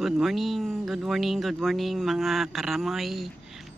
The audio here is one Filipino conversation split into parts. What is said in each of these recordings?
Good morning, good morning, good morning mga karamay,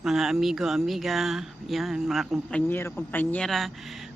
mga amigo, amiga, yan, mga kumpanyero, kumpanyera.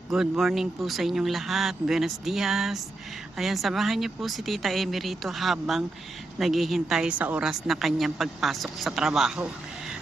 Good morning po sa inyong lahat. Buenos dias. Ayan, samahan niyo po si Tita Emerito habang naghihintay sa oras na kanyang pagpasok sa trabaho.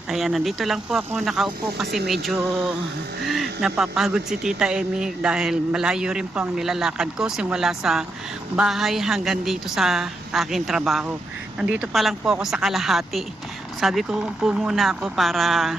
Ayan, nandito lang po ako nakaupo kasi medyo napapagod si Tita Emi dahil malayo rin po ang nilalakad ko simula sa bahay hanggang dito sa aking trabaho. Nandito pa lang po ako sa kalahati. Sabi ko po muna ako para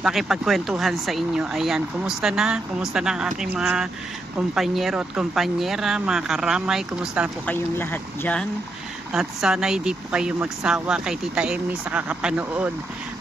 makipagkwentuhan sa inyo. Ayan, kumusta na? Kumusta na ang aking mga kumpanyero at kumpanyera, mga karamay? Kumusta na po kayong lahat dyan? At sana hindi po kayo magsawa kay Tita Emmy sa kakapanood.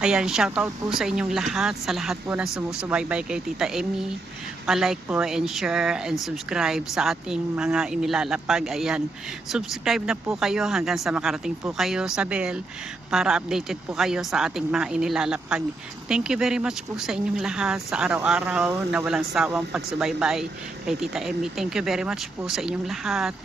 Ayan, shoutout po sa inyong lahat, sa lahat po na sumusubaybay kay Tita Emmy. Pa-like po and share and subscribe sa ating mga inilalapag. Ayan, subscribe na po kayo hanggang sa makarating po kayo sa bell para updated po kayo sa ating mga inilalapag. Thank you very much po sa inyong lahat sa araw-araw na walang sawang pagsubaybay kay Tita Emmy. Thank you very much po sa inyong lahat.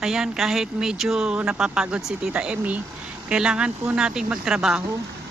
Ayan, kahit medyo napapagod si Tita Emmy, kailangan po nating magtrabaho.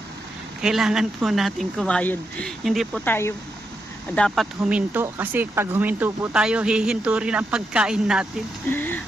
Kailangan po nating kumayod. Hindi po tayo dapat huminto kasi pag huminto po tayo, hihinto rin ang pagkain natin.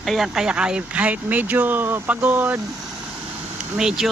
Ayan, kaya kahit, kahit medyo pagod, medyo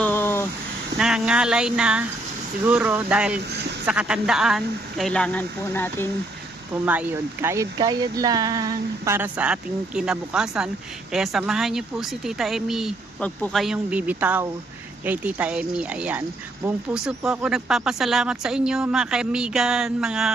nangangalay na siguro dahil sa katandaan, kailangan po natin pumayod. Kayod-kayod lang para sa ating kinabukasan. Kaya samahan niyo po si Tita Emmy. Huwag po kayong bibitaw kay Tita Emmy. Ayan. Buong puso po ako nagpapasalamat sa inyo mga kaibigan, mga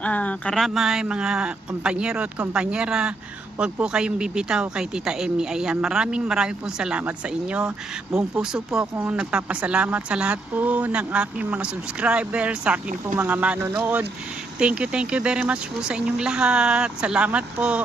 ah, karamay, mga kumpanyero at kumpanyera. Huwag po kayong bibitaw kay Tita Emmy. Ayan. Maraming maraming pong salamat sa inyo. Buong puso po akong nagpapasalamat sa lahat po ng aking mga subscribers, sa aking po mga manonood. Thank you, thank you very much po sa inyong lahat. Salamat po.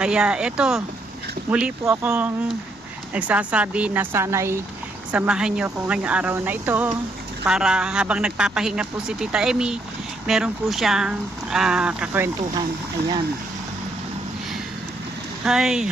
Kaya eto, muli po akong nagsasabi na sana'y samahan niyo ako ngayong araw na ito para habang nagpapahinga po si Tita Emmy, meron po siyang ah, kakwentuhan. Ayan. Hi.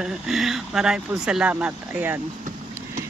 Maraming po salamat. Ayan.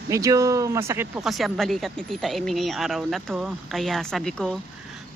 Medyo masakit po kasi ang balikat ni Tita Emmy ngayong araw na to. Kaya sabi ko,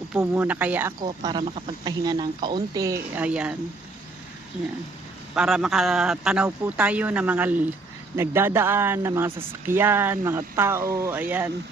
upo muna kaya ako para makapagpahinga ng kaunti. Ayan. Ayan. Para makatanaw po tayo ng mga nagdadaan, ng mga sasakyan, mga tao. Ayan.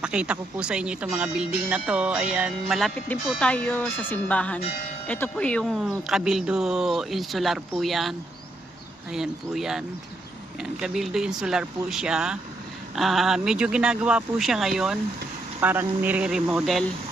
Pakita ko po sa inyo itong mga building na to. Ayan. Malapit din po tayo sa simbahan. Ito po yung Cabildo Insular po yan. Ayan po yan. Ayan, Cabildo Insular po siya. Ah, medyo ginagawa po siya ngayon. Parang nire-remodel.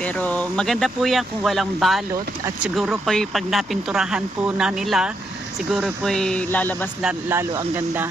Pero maganda po yan kung walang balot at siguro po yung pag napinturahan po na nila, siguro po ay lalabas na lalo ang ganda.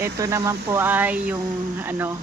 Ito naman po ay yung ano,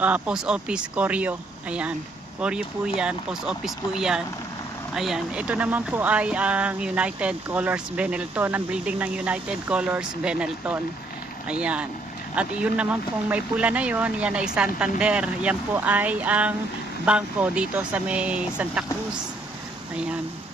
ah, post office Koryo. Ayan. Koryo po yan, post office po yan. Ayan. Ito naman po ay ang United Colors Benelton, ang building ng United Colors Benelton. Ayan. At yun naman pong may pula na yon, yan ay Santander. Yan po ay ang bangko dito sa may Santa Cruz. Ayan.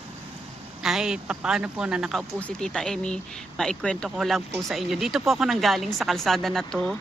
Ay, paano po na nakaupo si Tita Emmy, maikwento ko lang po sa inyo. Dito po ako nang galing sa kalsada na to.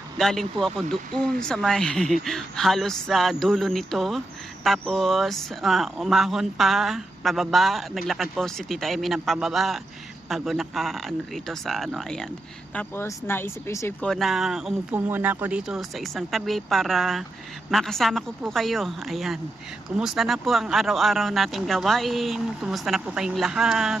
Galing po ako doon sa may halos sa dulo nito. Tapos ah, umahon pa, pababa. Naglakad po si Tita Emmy ng pababa bago naka ano rito sa ano ayan. Tapos naisip-isip ko na umupo muna ako dito sa isang tabi para makasama ko po kayo. Ayan. Kumusta na po ang araw-araw nating gawain? Kumusta na po kayong lahat?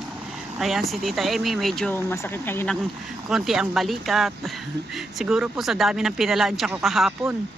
Ayan si Tita Emmy, medyo masakit ngayon ng konti ang balikat. Siguro po sa dami ng pinalansya ko kahapon.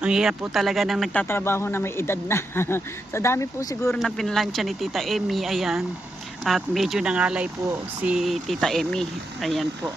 Ang hirap po talaga ng nagtatrabaho na may edad na. sa dami po siguro ng pinalansya ni Tita Emmy, ayan. At medyo nangalay po si Tita Emmy. Ayan po.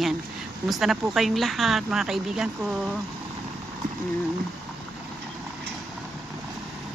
Ayan. Kumusta na po kayong lahat, mga kaibigan ko? Mm.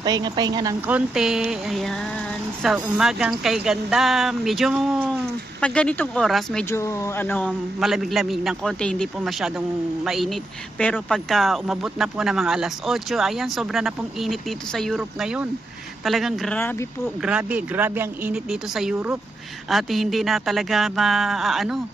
Pahinga-pahinga ng konti. Ayan. Sa umagang kay ganda, medyo pag ganitong oras, medyo ano, malamig-lamig ng konti, hindi po masyadong mainit. Pero pagka umabot na po ng mga alas 8, ayan, sobra na pong init dito sa Europe ngayon. Talagang grabe po, grabe, grabe ang init dito sa Europe. At hindi na talaga ma, ano,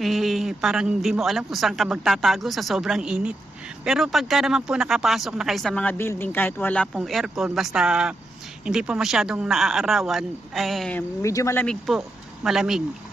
eh, parang hindi mo alam kung saan ka magtatago sa sobrang init. Pero pagka naman po nakapasok na kayo sa mga building kahit wala pong aircon, basta hindi po masyadong naaarawan, eh, medyo malamig po, malamig.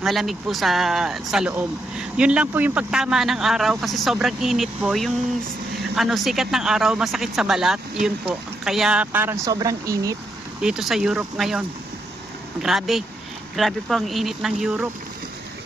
Malamig po sa, sa loob. Yun lang po yung pagtama ng araw kasi sobrang init po. Yung ano, sikat ng araw, masakit sa balat, yun po. Kaya parang sobrang init dito sa Europe ngayon. Grabe. Grabe po ang init ng Europe.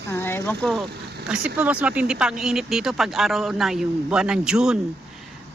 Ah, ewan ko, kasi po mas matindi pa ang init dito pag araw na yung buwan ng June.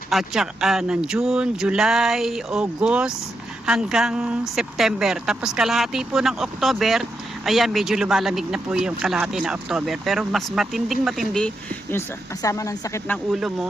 At ah, ng June, July, August, hanggang September. Tapos kalahati po ng October, ayan, medyo lumalamig na po yung kalahati na October. Pero mas matinding matindi, yung sa- kasama ng sakit ng ulo mo,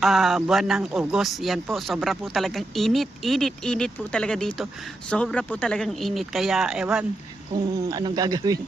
ah, buwan ng August. Yan po, sobra po talagang init. Init, init po talaga dito. Sobra po talagang init. Kaya ewan kung anong gagawin.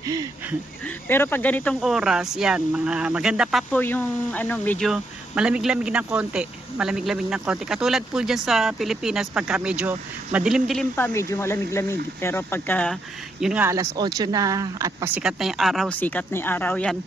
Pero pag ganitong oras, yan, mga maganda pa po yung ano, medyo malamig-lamig ng konti. Malamig-lamig ng konti. Katulad po dyan sa Pilipinas, pagka medyo madilim-dilim pa, medyo malamig-lamig. Pero pagka, yun nga, alas 8 na at pasikat na yung araw, sikat na yung araw yan,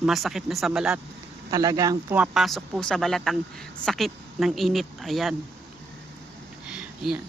masakit na sa balat. Talagang pumapasok po sa balat ang sakit ng init. Ayan. Ayan.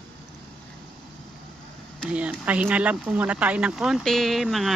Ayan. Pahinga lang po muna tayo ng konti, mga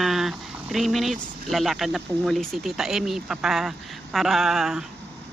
3 minutes. Lalakad na po muli si Tita Emmy papa, para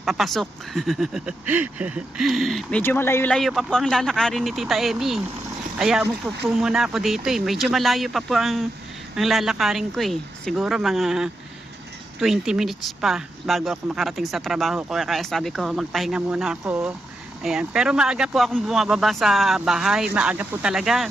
papasok. Medyo malayo-layo pa po ang lalakarin ni Tita Emmy. Kaya mo po, po muna ako dito eh. Medyo malayo pa po ang, ang lalakarin ko eh. Siguro mga 20 minutes pa bago ako makarating sa trabaho ko. Kaya sabi ko, magpahinga muna ako. Ayan. Pero maaga po akong bumababa sa bahay. Maaga po talaga.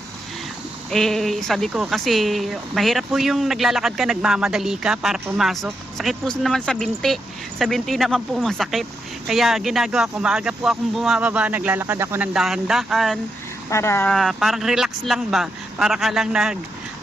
Eh, sabi ko kasi mahirap po yung naglalakad ka, nagmamadali ka para pumasok. Sakit po naman sa binti. Sa binti naman po masakit. Kaya ginagawa ko, maaga po akong bumababa, naglalakad ako ng dahan-dahan para parang relax lang ba para ka lang nag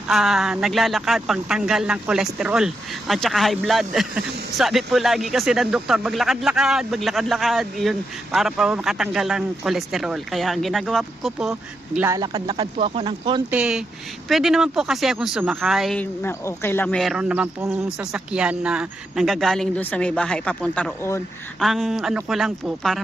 ah, naglalakad pang tanggal ng kolesterol at saka high blood. Sabi po lagi kasi ng doktor maglakad-lakad maglakad-lakad. Yun para pa makatanggal ng kolesterol. Kaya ang ginagawa ko po naglalakad-lakad po ako ng konti. Pwede naman po kasi akong sumakay. Okay lang meron naman pong sasakyan na nanggagaling doon sa may bahay papunta roon. Ang ano ko lang po para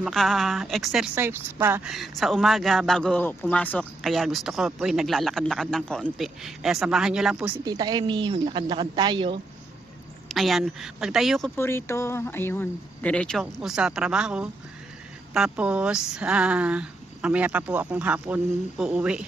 maka-exercise pa sa umaga bago pumasok. Kaya gusto ko po yung naglalakad-lakad ng konti. Kaya samahan nyo lang po si Tita Emmy. Maglakad-lakad tayo. Ayan. Pagtayo ko po rito, ayun, diretso po sa trabaho. Tapos, ah, mamaya pa po akong hapon uuwi.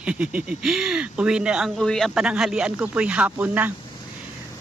uwi na ang uwi, ang pananghalian ko po hapon na.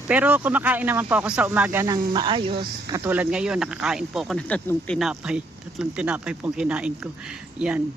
Pero kumakain naman po ako sa umaga ng maayos. Katulad ngayon, nakakain po ako ng tatlong tinapay. Tatlong tinapay pong kinain ko. Yan.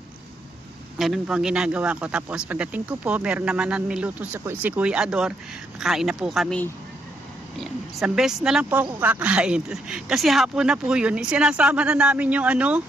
Ganun po ang ginagawa ko. Tapos pagdating ko po, meron naman ang niluto si, si Kuya Ador. Kakain na po kami. Yan. Isang beses na lang po ako kakain. Kasi hapon na po yun. Sinasama na namin yung ano,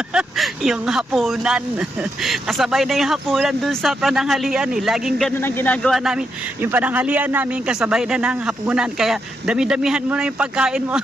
yung hapunan. kasabay na yung hapunan dun sa pananghalian eh. Laging ganun ang ginagawa namin. Yung pananghalian namin, kasabay na ng hapunan. Kaya dami-damihan mo na yung pagkain mo.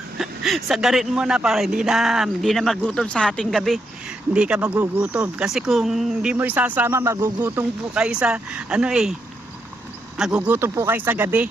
Sagarin mo na para hindi na, hindi na magutom sa ating gabi. Hindi ka magugutom. Kasi kung hindi mo isasama, magugutom po kayo sa, ano eh, magugutom po kayo sa gabi.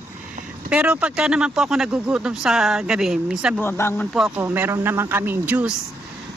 Pero pagka naman po ako nagugutom sa gabi, minsan bumabangon po ako, meron naman kaming juice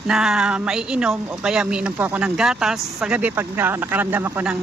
na maiinom o kaya umiinom po ako ng gatas. Sa gabi pag na- nakaramdam ako ng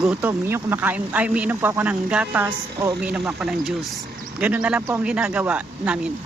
gutom, yung kumakain, ay umiinom po ako ng gatas o umiinom ako ng juice. Ganun na lang po ang ginagawa namin.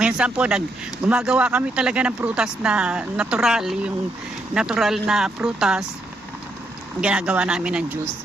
Minsan po, nag, gumagawa kami talaga ng prutas na natural, yung natural na prutas, ginagawa namin ng juice.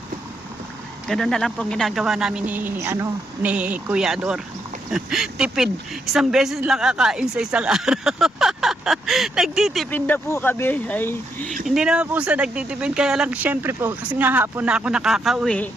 Ganun na lang po ginagawa namin ni, ano, ni Kuya Ador. Tipid. Isang beses lang kakain sa isang araw. nagtitipid na po kami. Ay, hindi naman po sa nagtitipid. Kaya lang syempre po, kasi nga hapon na ako nakakauwi.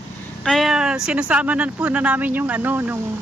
Kaya sinasama na po na namin yung ano, nung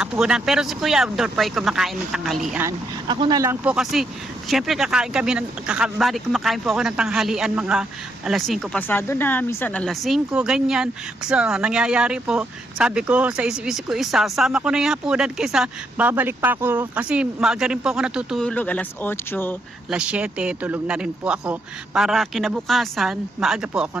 hapunan. Pero si Kuya Abdor po ay kumakain ng tanghalian. Ako na lang po kasi syempre kakain kami, ng, kakabalik kumakain po ako ng tanghalian mga alas 5 pasado na, minsan alas 5, ganyan. So, nangyayari po, sabi ko sa isip-isip ko isa, sama ko na yung hapunan kaysa babalik pa ako. Kasi maaga rin po ako natutulog, alas 8, alas 7, tulog na rin po ako. Para kinabukasan, maaga po ako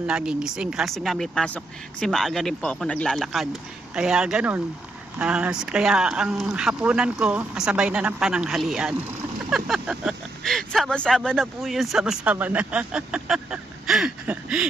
nagigising kasi nga may pasok kasi maaga rin po ako naglalakad. Kaya ganun, Ah, kaya ang hapunan ko kasabay na ng pananghalian. Sama-sama na po yun, sama-sama na.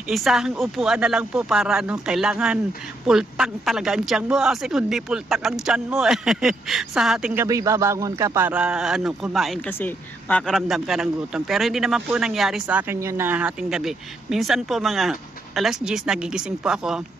Isang upuan na lang po para ano, kailangan pultang talaga ang tiyan mo kasi kung di pultang ang tiyan mo eh, sa hating gabi babangon ka para ano kumain kasi makaramdam ka ng gutom. Pero hindi naman po nangyari sa akin yun na hating gabi. Minsan po mga alas 10 nagigising po ako.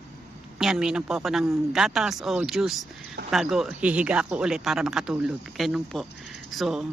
Yan, minom po ako ng gatas o juice bago hihiga ako ulit para makatulog. Ganun po. So,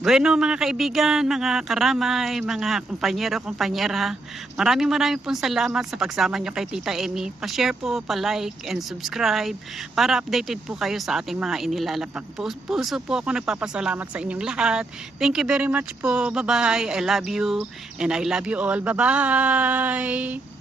Bueno mga kaibigan, mga karamay, mga kumpanyero, kumpanyera, maraming maraming pong salamat sa pagsama nyo kay Tita Amy. Pa-share po, pa-like and subscribe para updated po kayo sa ating mga inilalapag. Pu- Puso po ako nagpapasalamat sa inyong lahat. Thank you very much po. Bye-bye. I love you and I love you all. Bye-bye.